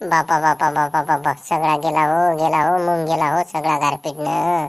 बापा बापा बापा बापा सगळा गेला हो गेला हो मुंग गेला हो सगळा गारपीटनं.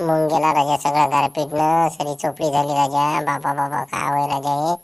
मुंग गेला राजा सगळा गारपीटनं. सरी चोपडी झाली राजा. बापा बापा काय होय राजा हे?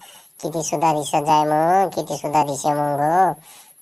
किती सुद्धा दिसत जाय मग किती सुद्धा दिसे मग हो.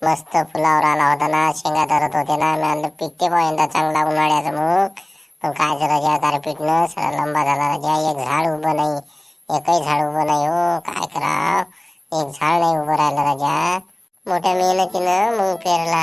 मस्त फुलावर आला होता ना शेंगा धरत होते ना मी आणलं पिकते बा यंदा चांगला उन्हाळ्याचं मग. पण काय झालं राजा गारपीटनं? सगळा लंबा झाला राजा. एक झाड उभं नाही एकही झाड उभं नाही हो. काय कराव? एक झाड नाही उभं राहिलं राजा. मोठ्या मेहनतीनं मग पेरला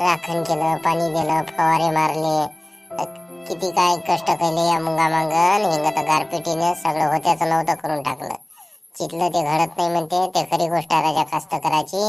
राखण केलं पाणी दिलं फवारे मारले. किती काय कष्ट केले या मुंगा मांगन हिंग तर गारपिटीने सगळं होत्याचं नव्हतं करून टाकलं. चितलं ते घडत नाही म्हणते ते खरी गोष्ट आहे राजा कास्त करायची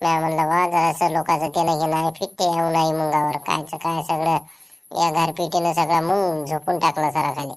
मी म्हणलं बा जरासं लोकांचं त्यानं घेणं आहे फिटते येऊ नाही मुंगावर. कायचं काय सगळं? या गारपिटीनं सगळं मुंग झोपून टाकलं सरा खाली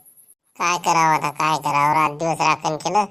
काय करावं आता काय करावं? रात दिवस राखण केलं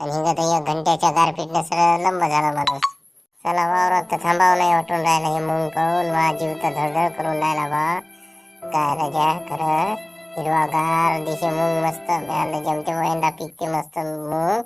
आणि हिंग तर एक घंट्याच्या गारपीटनं सगळं लंब झालं माणूस. चला वावरात तर थांबावं नाही वाटून राहिलं हे मुंग पाहून माझा जीव तर धडधड करून राहिला बा. काय राजा खरं? हिरवागार दिशे मुंग मस्त. मिळालं जमते वयंदा पिकते मस्त मुंग.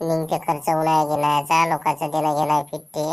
निघते खर्च उन्हाळ्या गेल्याचा लोकांचं देणं घेणं पिकते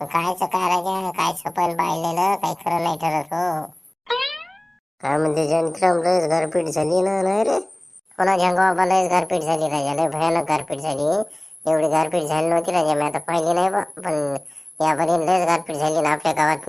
पण कायचं काय राजा काय सपन पाहिलेलं काही खरं नाही ठरत हो. काय म्हणते जनक्रम लयच घरपीट झाली ना नाही रे? कोणा झंगवा घरपीट झाली राजा लय भयानक घरपीट झाली. एवढी गारपीट झाली नव्हती राजा. मी आता पाहिली नाही बा पण यापर्यंत लयच गारपीट झाली ना आपल्या गावात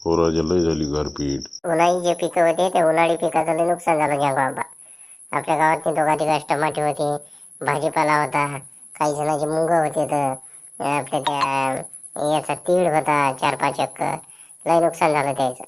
हो राजा लय झाली गारपीट. उन्हाळी जे पिकं होते ते उन्हाळी पिकाचं लय नुकसान झालं घ्या बाबा. आपल्या गावात दोघा ठिकाणी टमाटे होते भाजीपाला होता काही जणांचे मुंग होते तर आपल्या त्या याचा तीळ होता चार पाच एकर. लय नुकसान झालं त्याचं.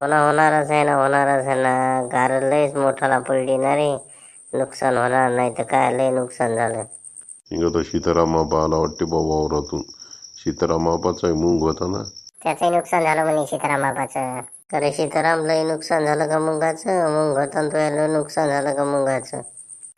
होणार होणारच आहे ना होणारच आहे ना. गार लयच मोठाला पडली ना रे. नुकसान होणार नाही तर काय लय नुकसान झालं. तर सीताराम बाबा आला वाटते बाबा वावरातून सीताराम बाबाचा मुंग होता ना त्याचंही नुकसान झालं म्हणे सीताराम बाबाचं खरं सीताराम लय नुकसान झालं का मुंगाचं मुंग होतं तुझ्या लय नुकसान झालं का मुंगाचं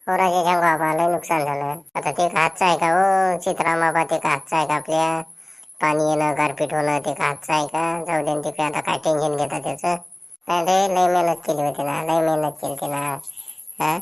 हो राजे घ्या बाबा लय नुकसान झालं आता ते का हातचं आहे का हो सीताराम बाबा ते का हातचं आहे का आपल्या पाणी येणं गारपीट होणं ते का हातचं आहे का जाऊ दे न तिकडे आता काय टेन्शन घेतात त्याचं काय रे लय मेहनत केली होती ना लय मेहनत केली होती ना हा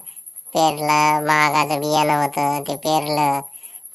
पेरलं महागाचं बियाणं होतं ते पेरलं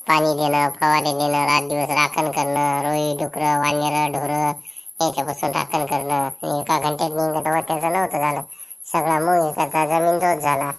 पाणी देणं फवारे देणं रात दिवस राखण करणं रोई डुकरं वानेरं ढोरं याच्यापासून राखण करणं. आणि एका घंट्यात निघत त्याचं नव्हतं झालं. सगळा मूळ एकाचा जमीन तोच झाला.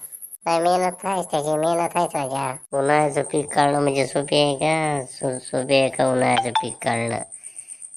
काय मेहनत आहेच त्याची मेहनत आहेच माझ्या. उन्हाळ्याचं पीक काढणं म्हणजे सोपी आहे का? सो सोपी आहे का उन्हाळ्याचं पीक काढणं?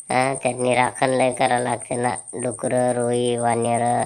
हां त्यांनी राखण लय करावं लागते ना. डुकरं रोई वानेरं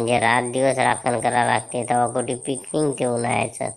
म्हणजे रात दिवस राखण करावं लागते तेव्हा कुठे पीक निघते उन्हाळ्याचं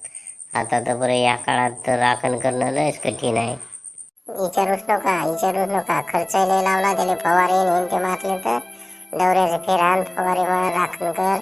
आता तर बरं या काळात तर राखण करणं लयच कठीण आहे. विचारूच नका विचारूच नका. खर्च लय लावला त्याने फवारे नेन ते मारले तर. दौऱ्याचे फेरान फवारे मार राखण कर.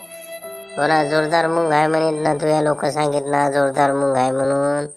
थोडा जोरदार मुंग आहे म्हणत ना तुझ्या लोक सांगितलं जोरदार मुंग आहे म्हणून.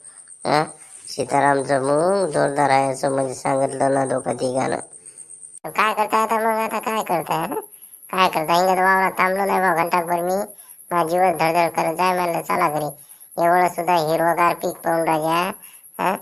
हा? सीतारामचं मुंग जोरदार आहे असं म्हणजे सांगितलं ना दोघं तिघानं. काय करताय आता मग? आता काय करताय? काय करता? इंगत वावरात थांबलो नाही बा घंटाभर मी. माझा जीवच धडधड करत जाय म्हणलं चला घरी. एवढं सुद्धा हिरवगार पीक पाहून राजा हा?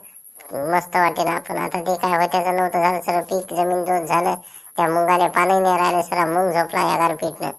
मस्त वाटेल आपण. आता ते काय होत्याचं नव्हतं झालं सर पीक जमीन जोत झालं. त्या मुंगाने पाणी नाही राहिले सर मुंग झोपला या गारपीटनं.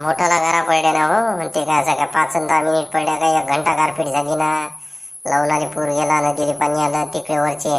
मोठाला घरा पडले ना हो ते काय असं काय पाच दहा मिनिट पडल्या काय एक घंटा गारपीट झाली ना. लवणाने पूर गेला नदीला पाणी आलं तिकडे वरचे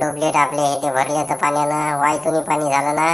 डोबलेट आपले हे ते भरले तर पाण्यानं वायतूनही पाणी झालं ना.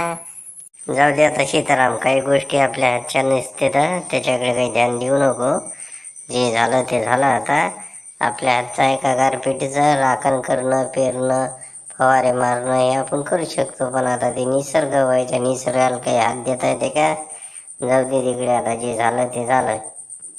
जाऊ दे आता सीताराम काही गोष्टी आपल्या हातच्या नसते तर त्याच्याकडे काही ध्यान देऊ नको. जे झालं ते झालं आता. आपल्या हातचा एका गारपिटीचं राखण करणं पेरणं फवारे मारणं हे आपण करू शकतो. पण आता ते निसर्ग व्हायच्या निसर्गाला काही हात देता येते का? जाऊ दे तिकडे आता जे झालं ते झालं.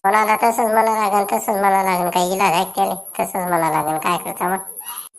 पण आता तसंच मला लागेल तसंच मला लागेल. काही इलाज आहे त्याने तसंच मला लागेल. काय करता मग?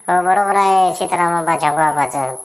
हो बरोबर आहे सीतारामाबाच्या बाबाचं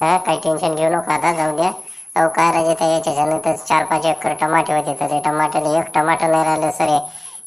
हा काही टेन्शन घेऊ नका आता जाऊ द्या. अहो काय राजे याच्याच्यानं तर चार पाच एकर टमाटे होते तर ते टमाट्याला एक टमाटर नाही राहिलं सरे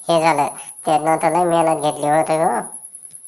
हे झालं. त्यातनं तर लय मेहनत घेतली होती हो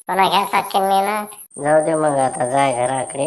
पुन्हा घ्या सारखी मेहनत? जाऊ दे मग आता जाय घराकडे.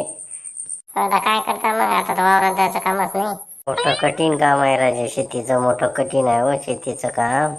आता काय करता मग? आता तर वावरात जायचं कामच नाही. मोठं कठीण काम आहे राजे शेतीचं मोठं कठीण आहे हो शेतीचं काम.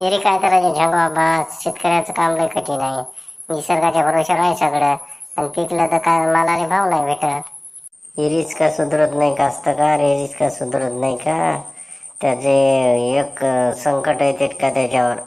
तरी काय करायचं झंग बाबा शेतकऱ्याचं काम लय कठीण आहे. निसर्गाच्या भरोशावर आहे सगळं. आणि पिकलं तर काय मालाने भाव नाही भेटत. इरीज का सुधरत नाही कास्तकार असतं का सुधरत नाही का त्याचे एक संकट येतात का त्याच्यावर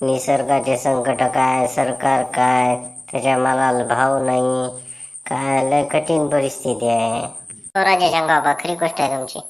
निसर्गाचे संकट काय सरकार काय त्याच्या मालाला भाव नाही काय लय कठीण परिस्थिती आहे स्वराज्य राजेश बाबा खरी गोष्ट आहे तुमची